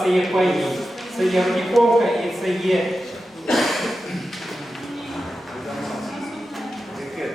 22 це є паї. Це є Родіковка і це є Яке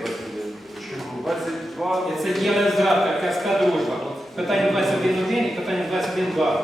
22? і це є Лезавка, Казка дружба. Питання 21.1 і питання 21.2.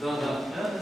Да, да.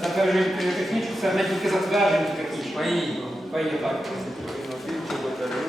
Затверджуємо технічку, це не тільки затвердження технічно. Поїдь. Паї так. Фільчу, батарею,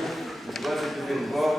21, 2,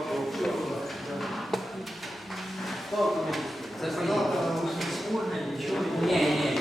Це Ні, ні.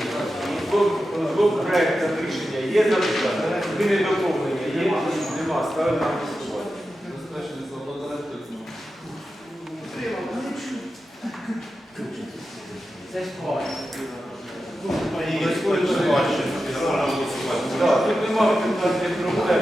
До проекту рішення є запитання? Зміни доповнення є? Нема. Ставимо на голосування. Це спорне. Так, тут нема питань проблем.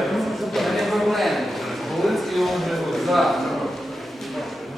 Це не проблема. Волинський Іван Григорович. За.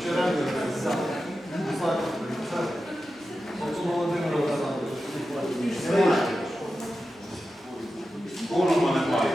Черенко. За. Антон Володимир Олександрович. Форума немає.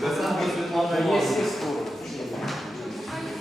Десенко Світлана Івановна.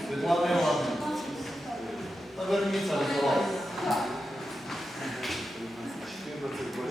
Світлана Івановна. Наверніться, Миколай.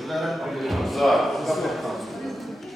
Жиляренко Ігор. За.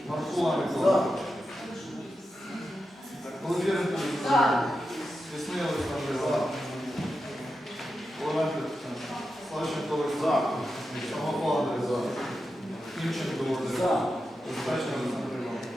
Маркула Микола. Колодіренко Віктор. Тісний Олександр Іванович. Оленко Тетяна. Славченко Олександр. Самопал Андрій за. Івченко Володимир. За. Безпечний Олександр Іванович.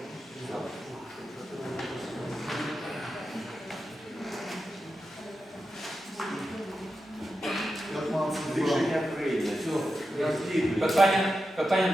П'ятнадцять за. Рішення прийнято. Розділі. Питання, питання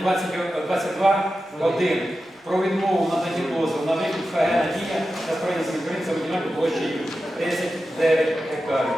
20 22 1. Про відмову надані дозволу на викуп ФГ «Надія» та проведення конкуренції виділянку площею 39 гектарів.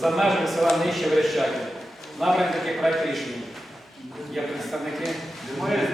За межами села Нижче Верещаки. Набрані такий проект рішення. Є представники. Немає?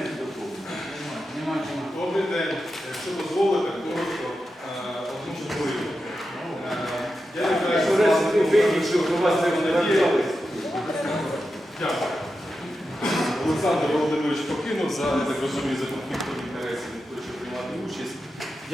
Добрий день. Якщо дозволите, коротко е, одну чутую. Я Якщо являюся решти виключив, то вас не. Дякую. Олександр Володимирович покинув за, я так розумію, за конфліктом інтересів, не хоче приймати участь.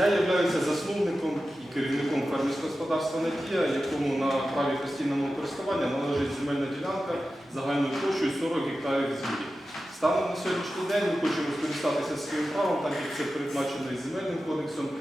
Я являюся засновником і керівником фермерського господарства Надія, якому на праві постійного користування належить земельна ділянка загальною площею 40 гектарів землі. Станом на сьогоднішній день ми хочемо скористатися своїм правом, так як це передбачено і земельним кодексом, е,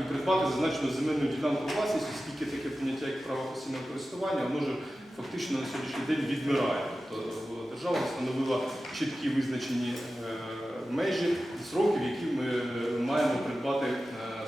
і придбати зазначену земельну ділянку власність, оскільки таке поняття як право постійного користування, вже фактично на сьогоднішній день відмирає. Тобто е, держава встановила чіткі визначені е, межі сроки, в які ми е, маємо придбати,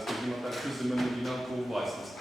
скажімо так, цю земельну ділянку у власність.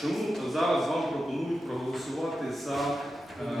Чому зараз вам пропонують проголосувати за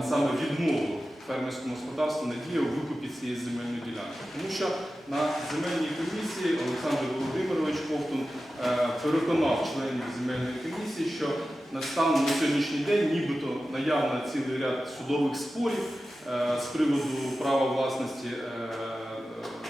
саме відмову фермерському господарству Надія у викупі цієї земельної ділянки? Тому що на земельній комісії Олександр Володимирович Ковтун е, переконав членів земельної комісії, що на на сьогоднішній день нібито наявно цілий ряд судових спорів е, з приводу права власності е,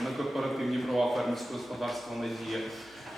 на корпоративні права фермерського господарства Надія.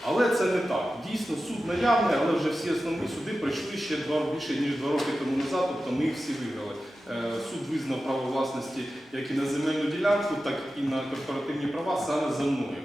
Але це не так. Дійсно, суд наявний, але вже всі основні суди пройшли ще більше ніж два роки тому назад, тобто ми їх всі виграли. Е, Суд визнав право власності як і на земельну ділянку, так і на корпоративні права саме за мною.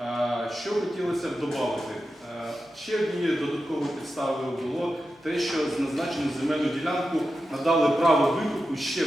Е, Що хотілося б додати? Е, Ще однією додатковою підставою було те, що з назначену земельну ділянку надали право викупу ще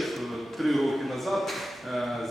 три роки назад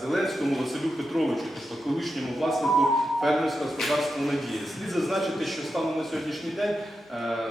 Зеленському Василю Петровичу, тобто колишньому власнику фермерського господарства Надія. Слід зазначити, що станом на сьогоднішній день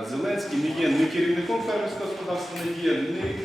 Зеленський не є не керівником фермерського господарства Надія, не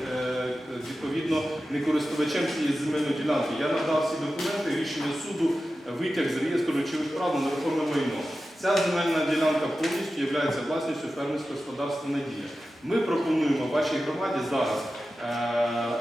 відповідно не користувачем цієї земельної ділянки. Я надав всі документи, рішення суду, е, витяг з реєстру речових прав на нерухоме майно. Ця земельна ділянка повністю є власністю фермерського господарства Надія. Ми пропонуємо вашій громаді зараз е, е,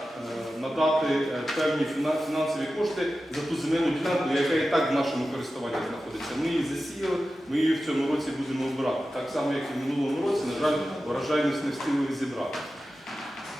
надати е, певні фінансові кошти за ту земельну ділянку, яка і так в нашому користуванні знаходиться. Ми її засіяли, ми її в цьому році будемо обирати. Так само, як і в минулому році, на жаль, урожайність не встигли зібрати.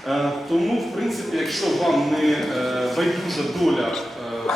Е, Тому, в принципі, якщо вам не е, байдужа доля е,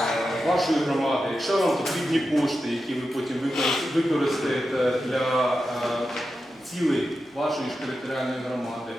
вашої громади, якщо вам потрібні кошти, які ви потім використ- використаєте для цілей вашої ж територіальної громади,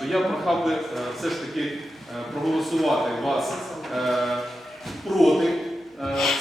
то я прохав би все ж таки проголосувати вас проти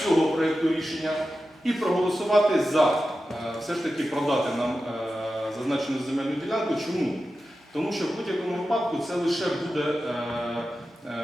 цього проєкту рішення і проголосувати за все ж таки продати нам зазначену земельну ділянку. Чому? Тому що в будь-якому випадку це лише буде е,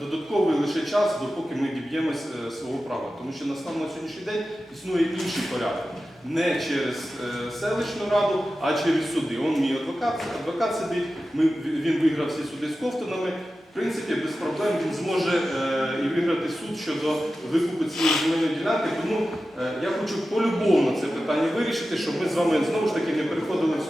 додатковий лише час, допоки ми діб'ємось е, свого права. Тому що на станом на сьогоднішній день існує інший порядок. Не через е, селищну раду, а через суди. Он мій адвокат, адвокат сидить, ми, він виграв всі суди з ковтунами. В принципі, без проблем він зможе е, і виграти суд щодо викупу цієї земельної ділянки. Тому е, я хочу полюбовно це питання вирішити, щоб ми з вами знову ж таки не переходили в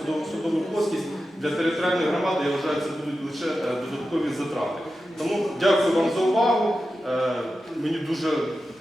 судову, судову плоскість. Для територіальної громади, я вважаю, це будуть лише е, додаткові затрати. Тому дякую вам за увагу. Е, Мені дуже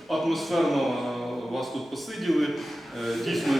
атмосферно е, вас тут посиділи. Дійсно,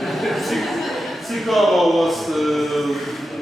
цікаво у вас.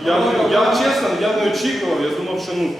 Я, я чесно, я не очікував. Я думав, що ну,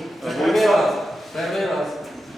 Перший раз. Перший раз.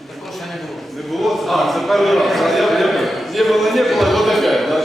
Такого ще не було. не було. А, це перший раз. Я, я, не було, не було, вот таке. да.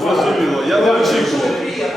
Зрозуміло. Я не очікував.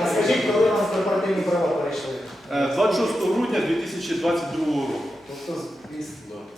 А скажіть, коли у нас корпоративні права перейшли? Е, 26 грудня 2022 року. Тобто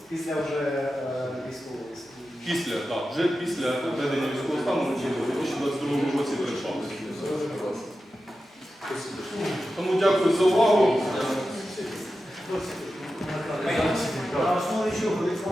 після вже е, військової. Після, так, вже після введення військового стану у 2022 році прийшов. Тому дякую за увагу.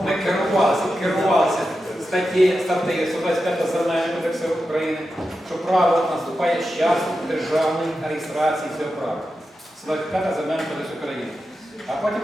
Ми керувалися, керувалися статті, статтею 125 Земельного кодексу України, що право наступає з часу державної реєстрації цього права. 125 Земельного кодексу України. А потім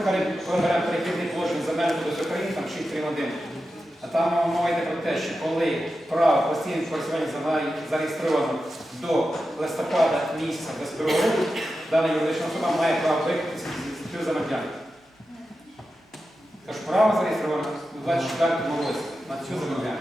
програм перехідних положень Земельного кодексу України, там 6.3.1. А там мова йде про те, що коли право постійного користування землею зареєстровано до листопада місяця без переговору, дана юридична особа має право викупити цю земельну. Тож право зареєстровано у 24 році на цю землю.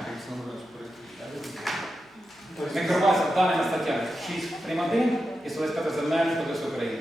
Ми керувалися даними статтями 6 прим. 1 і 125 земельний кодекс України.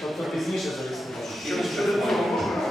Тобто пізніше зареєстрували. Щодо цього можна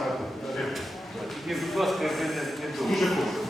будь ласка, не, Дуже коротко.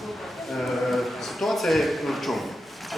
Е, Ситуація в чому?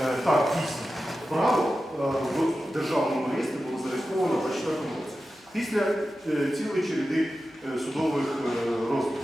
Е, Так, дійсно, право е, в державному реєстрі було зареєстровано в 24 році. Після е, цілої череди е, судових е, розглядів.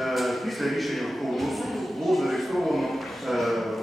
Е, Після рішення Верховного суду було зареєстровано е,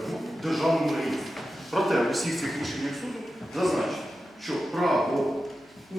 в державному реєстрі. Проте у всіх цих рішеннях суду зазначено, що право у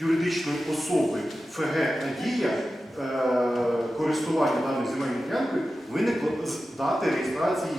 юридичної особи ФГ Надія е, користування даною земельною ділянкою виникло з дати реєстрації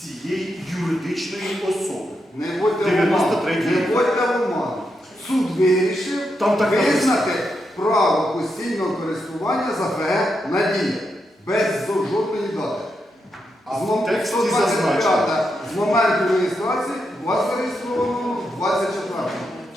цієї юридичної особи. Не будьте в 93 оману. Не будьте в оману. Суд вирішив Там так визнати право постійного користування за ФГ Надія без жодної дати. А з мом- тексті 125 зазначено. з моменту реєстрації у вас зареєстровано 24.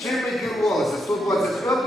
Чим ми керувалися? 125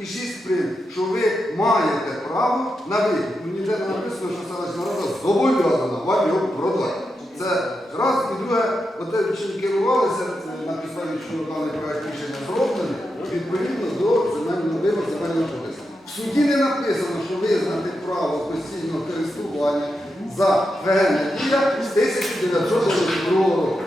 і 6 прим, що ви маєте право на викуп. Ніде не написано, що селищна рада зобов'язана вам його продати. Це раз і друге, от те, чим керувалися, на підставі, що даний проект рішення зроблений, відповідно до земельного вимог земельного кодексу. В суді не написано, що визнати право постійного користування за ФГ Надія з 1992 року.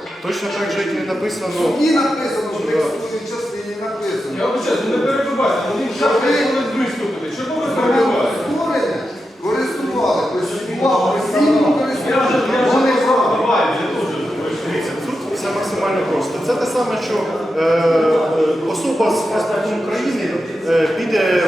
Точно так же, як не написано. І написано, в текстовій написано. Я вибачаю, ну не перебивайте, один шаг виступити. Що ви перебиваєте? Створення користували, постійно постійно користування. Вони право. Дивіться, тут все максимально просто. Це те саме, що е, е, особа з паспортом України е, піде е,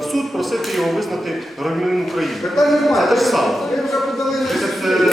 в суд просити його визнати громадянином України. Питань немає. Це те ж саме. Ви вже подали на Тобто, е,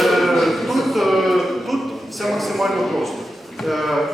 Тут, е, тут все максимально просто. Е,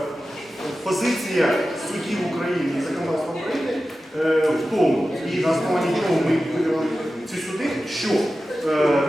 Позиція судів України і законодавства України е, в тому, і на основанні чого ми виграли ці суди, що е,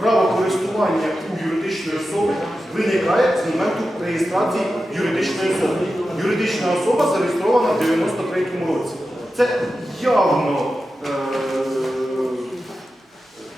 право користування у юридичної особи виникає з моменту реєстрації юридичної особи. Юридична особа зареєстрована в 93-му році. Це явно е,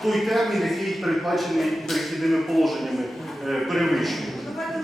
той термін, який передбачений перехідними положеннями, е.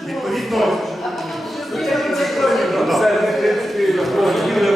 Відповідно, Принципі,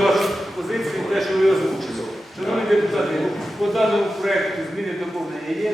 вашу позицію, те, що ви озвучили. Шановні депутати, по даному проекту зміни доповнення є?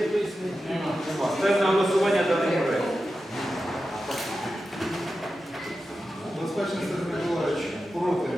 Ставимо на голосування даний проект. Безпечний Сергій Миколаївич проти.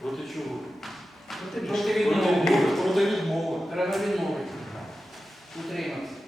Проти чого? Проти відмови. Проти відмови. Треба відмовити. Утриматися.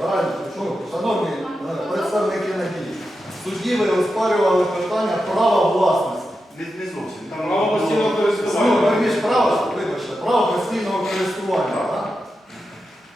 Правильно? Ну, шановні е, представники надії, в суді ви оспарювали питання права власності. Не, не зовсім. Там Право постійного Ну, користування. верніш, право, вибачте, право постійного користування. так?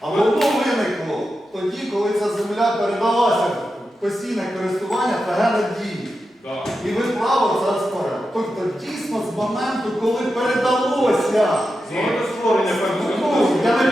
А воно виникло тоді, коли ця земля передалася в постійне користування ПГ надії. Так. І ви право це розпоряд. Тобто дійсно з моменту, коли передалося. Згодом створення Ну, я не,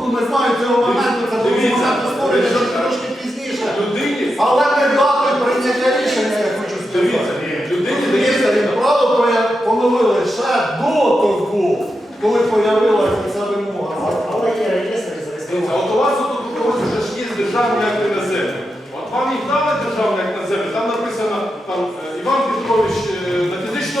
ну, не цього моменту, це Дивіться. моменту створення трошки пізніше. людині. Але не датою прийняття рішення, я хочу сказати. людині Дивіться, дається він право поновили ще до того, коли появилася ця вимога. Але є реєстр зареєстрований. от у вас тут вже ж є державні акти на землю. От вам їх дали державний акт на землю, там написано там, е, Іван Петрович е, на фізичну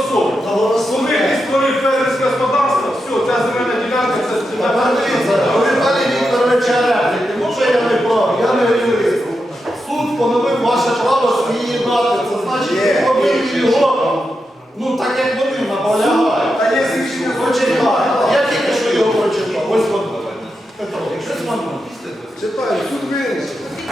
особу.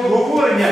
обговорення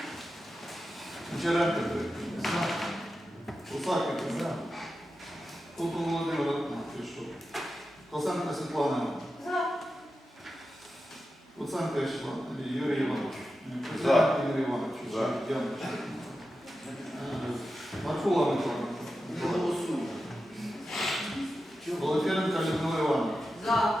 Володимиренко Людмила Івановна. За.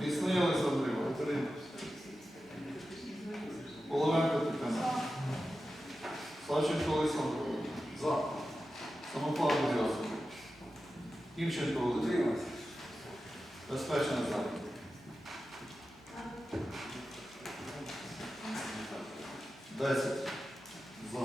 Пісни Олександр Іванович. Половенко Тетяна. Савченко Олександр Іванович. За. Самопал Михайлович. Івченко Володимир. Безпечна за. Десять. За.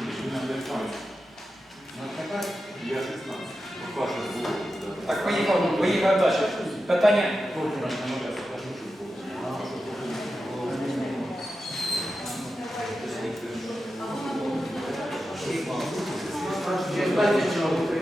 Рішення не приймається. Так, поїхав, поїхав далі. Питання.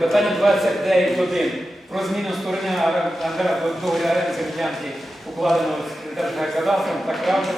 Питання 29.1. Про зміну сторони договору оренди землянки, укладеного з Держгеокадастром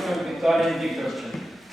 та Кравченком Віталієм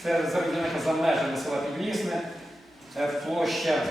Це землянка за межами села Підлісне, Е, площа,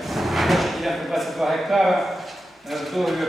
ділянки 22 гектара. Е, Договір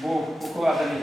був укладений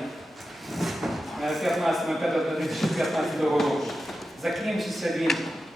е, 15.05.2015 року. Закінчився він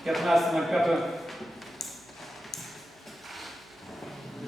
15.05.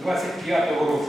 25 року,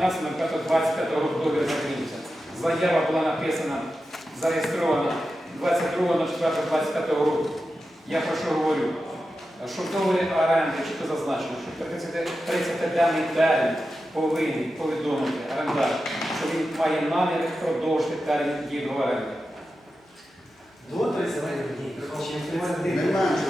15.05.25 року договір закінчився. Заява була написана, зареєстрована 22.04.25 року. Я про що говорю? Що в договорі оренди чітко зазначено, що 30-денний термін повинен повідомити орендар, що він має намір продовжити термін дії оренди. До 30 днів. Не менше.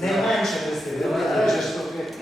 Не менше 30. Давайте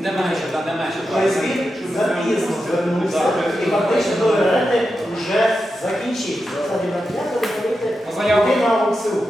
Не менше, та не менше. Тобто він запізно звернувся і фактично до оренди вже закінчив. Це не напрямку, ви говорите, Ну, аукціон.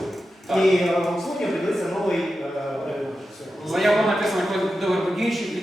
Так. І на аукціоні прийдеться новий регулятор. Заяву написано, коли договір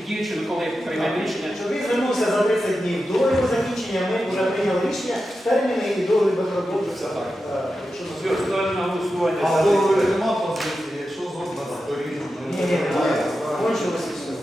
діючий, коли приймемо рішення. Що він звернувся за 30 днів до його закінчення, ми вже прийняли рішення, терміни і договір. Так. Якщо на Все, ставимо на голосування. А в договорі нема позиції, якщо згодна сторін. Ні, ні, немає. Кончилося все.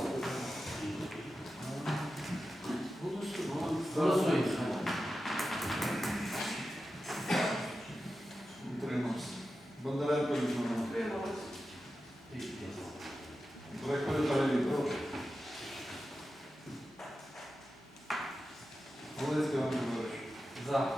За.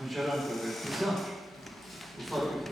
Гончаренко за. Усаков.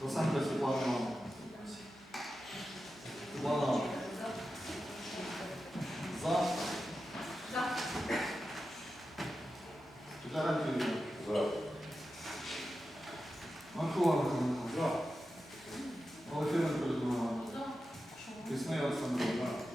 Косенко Світлана Івановна. Світлана. За. Тітаренко Юрій. За. Микола Михайлович. За. Олефіренко Людмила. Пісний Олександр. За.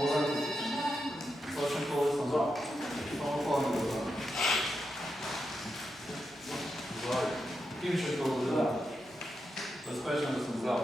Лозенко Тетяна. Савченко Олександр. За. Самопалов. За. За. Кімченко Володимир. Безпечний Олександр. За.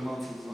13 за.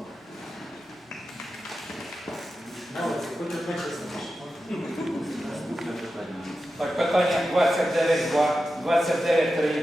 Молодці, хоч одне чесно. Так, питання 29.2, 29.3,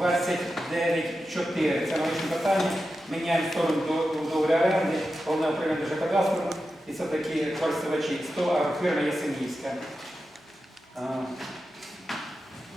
29.4. Це новичне питання. Міняємо сторону до договору оренди, головне управління Держкадастру. І це такі користувачі 100 агрофірма Ясенівська.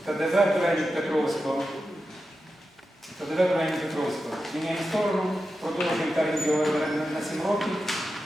ТДВ району Петровського. ТДВ району Петровського. Міняємо сторону, продовжуємо тариф на 7 років.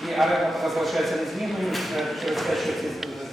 І поки залишається незмінною е, через те, що ці е,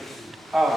але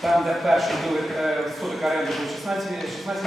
там, де перший е, суток оренди був 16, 16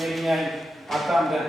не міняємо, а там, де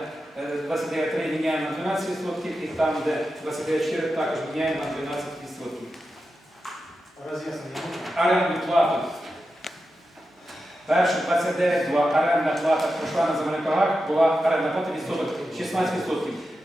е, 29.3 міняємо на 12% і там, де 29.4 також міняємо на 12 Роз'яснення. Оренду плату. Перше 29.2 орендна плата пройшла на земельних торгах, була орендна плата відсоток 16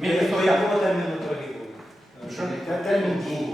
Ми До відсоток- якого терміну торгівлі? Що? Термін дії.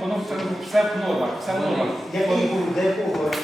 По- це все в нормах, все в нормах. Який був, до якого дати?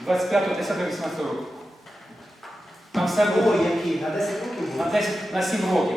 25 10 18 року. Там все було який? На 10 років на був? 10, на 7 років.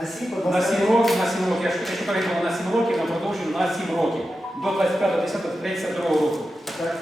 На 7 На 7 років, на 7 років. Якщо, якщо перейдемо на 7 років, ми продовжуємо на 7 років. До 25 10 32 року. Так.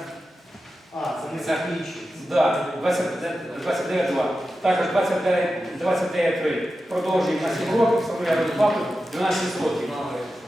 А, це не закінчується. Да, 29-2. Також 29 29-3. Продовжуємо на 7 років, встановлюємо плату 12 років.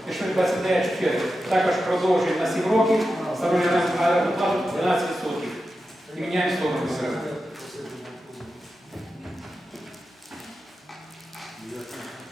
Пішли 29-4. Також продовжуємо на 7 років, встановлюємо орендну плату 12 років. І міняємо сторону.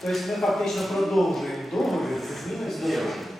Тобто ми фактично продовжуємо договір зі зміною сторони.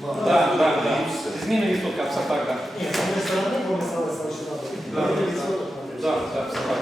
Так, так, так. Зміни відсотка, все так, так. Ні, з однієї сторони помислилися, що Да. Так, так, все так.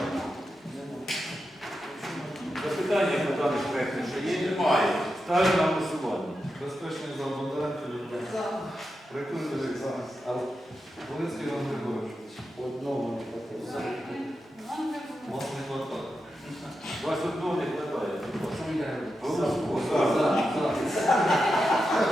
Запитання по даних проєктах, що є? Немає. Ставлю на голосування. Безпечний за Бондаренко. Прикулений за. Волинський Іван Григорович. Одного не хватило. Вас не хватає. Вас одного не вистачає.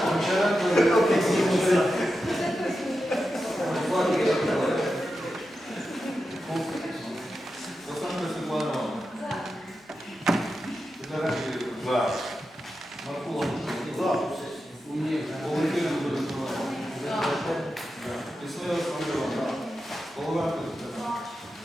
Гончаренко Юрій. Косенко Світлана Івановна. Тітаренко Юрій. За. Маркула Михайло. Володимир Людмила. Пісний Олександр Іванович. Головенко Тетяна.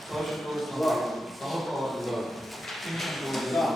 Савченко Олександр. Самопала за. Кімченко Володимир.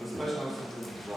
Безпечна Олександр. За.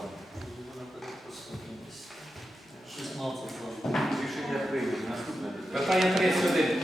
16 за. Рішення прийнято. Наступне питання. Питання 31.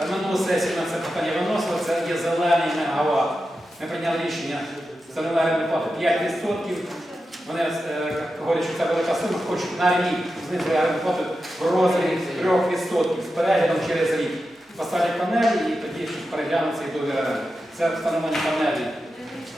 Е, Минулу сесію на це питання виносили, це є зелений мегаватт. Ми прийняли рішення за орендну плату 5%. Вони е, говорять, що це велика сума, хочуть на рік знизити орендну плату в розмірі 3% з переглядом через рік. Поставлять панелі і тоді цей договір оренди. Це встановлення панелі.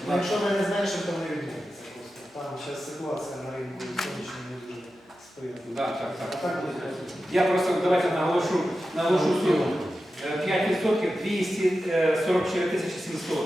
Ну, якщо ви не знаєте, що то не відбудеться. просто. Там зараз ситуація на ринку сонячна не дуже сприяє. Да, так, так. А так буде. Я просто давайте наголошу, наголошу суму. Е, 5% 244 тисячі 700.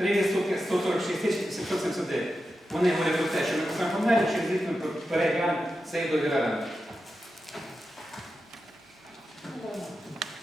3% 146 тисяч 779. Вони говорять про те, що ми поставимо панелі, через рік ми переглянемо цей договір оренди.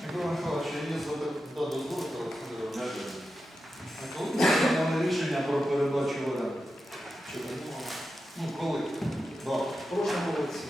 Микола Михайлович, є за дозволити Олександр Іванович. А коли ми прийняли рішення про передачу в оренду? Чи не? Ну, коли? Да. В прошлому році.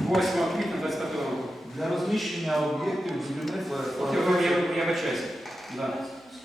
8 квітня 25 року. Для розміщення об'єктів з будівництва я, я, я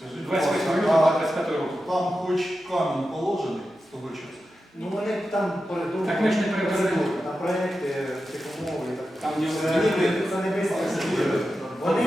Скажіть, 28 будь лютого 25 там хоч камінь положений з того часу? Ну вони там передумали. Так ми ж не передумали. Там проєкти, техумови і так. Там не- Це не бистро. Вони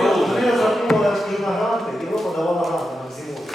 розраховували абсолютно гранти, Європа давала гранти нам зимою.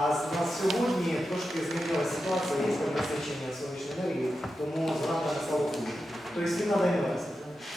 А на сьогодні трошки змінилася ситуація, є перенасичення сонячної енергію, тому зранку не стало хуже. Тобто їм треба інвести.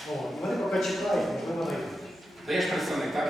О, Вони поки чекають, можливо, не йдуть. Даєш представник, так?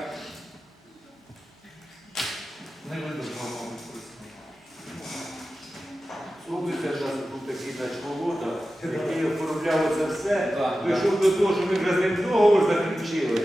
Не видно, мабуть, Слухайте, що був такий наш Волода, який оформляв це все, Так, дійшов до того, що ми вже з ним договор заключили,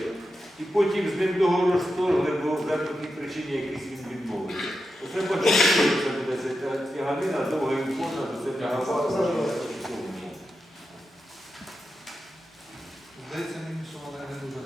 і потім з ним договор розторгли, бо вже по тій причині якийсь він відмовився. Оце почуття, це буде ця тяганина, довга і повна, то це тягава. Здається мені, що не дуже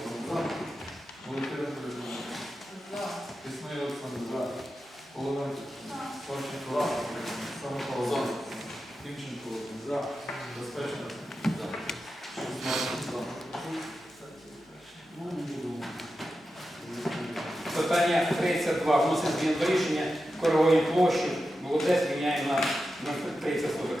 32. Вносить змін до рішення корової площі. Молодець міняємо на, на 30 соток.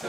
Це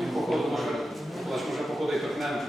не походу, може, Влаш, може, походу і торкнемо.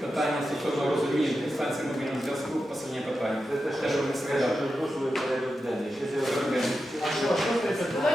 Питання стосовно розуміння станції мобільного зв'язку, останнє питання. Це те, що ми сказали. це А що, а що 32?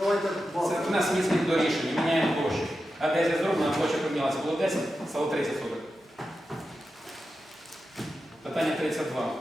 Давайте проголосуємо. Давайте Це внесення змін до рішення, міняємо площу. А 10 зроблено, площа помінялася. Було 10, стало 30 соток. Питання 32.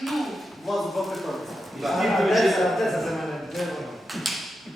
Ну, у вас два питання. Де це, де це за мене? Де воно?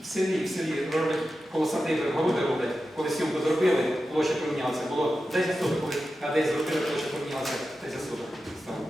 В селі, в селі роблять коло садиби, городи роблять, коли сілку зробили, площа помінялася. Було 10 соток, коли а десь зробили, площа помінялася 10 соток. стало.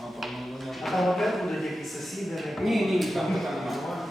А, там, ну, ну, А там опять будуть якісь сусіди? Ні, ні, там немає.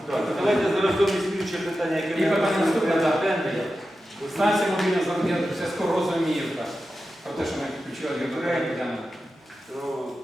Так, давайте зараз до слідче питання, яке І питання наступне, так. денний. Станція мобільного зв'язку, я так. Про те, що ми включили його Про.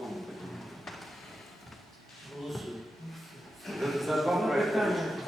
За- За два проекти.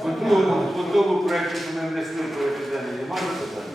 По другому, по тому проекту, що ми внесли порядок денний, немає питань?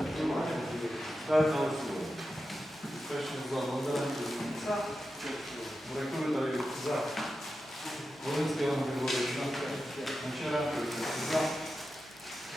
Ставимо на голосування. Безпечно за Бондаренко. Віталій. За. Волинський Іван Григорович. Вчоренко. За.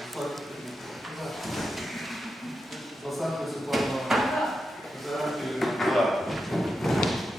Остап За. Лосенко Світлана. Петренко Юрій. За.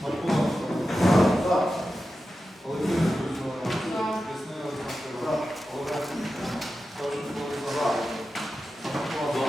Маркова. За. Олексій Кузьмова. Ясний Олександр. Олег. Савченко Олександр. Самохова.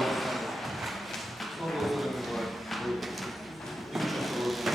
Знову Володимир Миколаївич. Тимченко Володимир.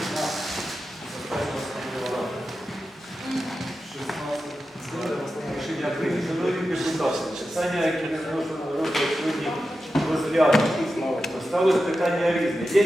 Запевно Олександр. 16. Рішення прийнято. Шановні депутати, питання, які не вносимо на розгляд сьогодні розглянуті. Осталось питання різне. Є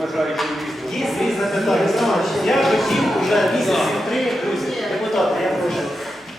бажаючі різне? Є різне питання. Знаєш, Я хотів уже місяці три, друзі, депутати, я прошу.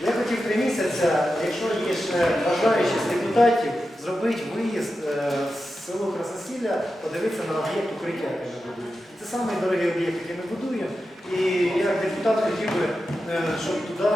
Я хотів три місяця, якщо є ще бажаючих з депутатів, зробити виїзд е, з село Красосілля, подивитися на об'єкт укриття, який ми будуємо. Це самий дорогий об'єкт, який ми будуємо. І як депутат хотів би, е, щоб туди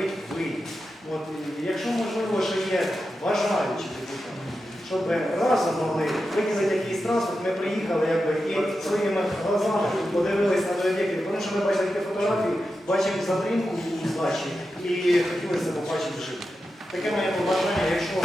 зробити виїзд. От, якщо можливо, що є бажаючі депутати, щоб разом могли виділити якийсь транспорт, ми приїхали якби, і своїми глазами подивилися на той об'єкт, тому що ми бачили такі фотографії, бачимо затримку у здачі і хотілося побачити вживу. Таке моє побажання, якщо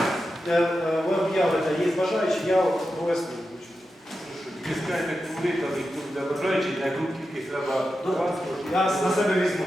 е, е, ви об'явите, є бажаючі, я обов'язково хочу. Ви скажете, коли там і тут для бажаючих, на яку кількість треба транспорту. Я на себе візьму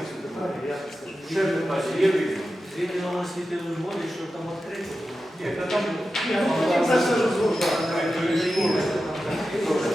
Ще питання, є відповідь? Звідно освітили води, що там відкрито. Ні, та там Ні, Це все.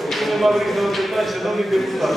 Якщо немає різного питання, шановні депутати,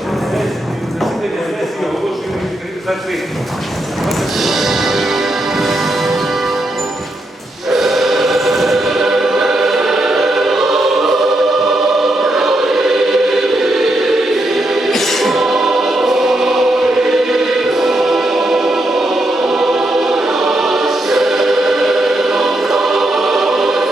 засідання сесії оголошуємо закритим.